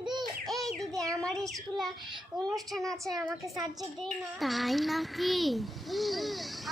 দিদি এই দিদি আমার স্কুলে অনুষ্ঠান আছে আমাকে সাজিয়ে দে না। তাই নাকি?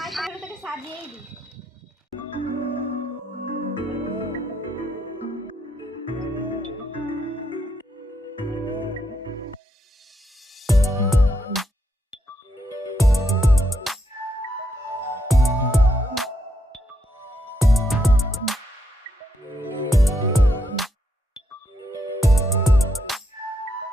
আর তাহলে তোকে সাজিয়েই দিই।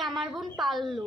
আমার বোন পারল।